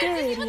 They're him.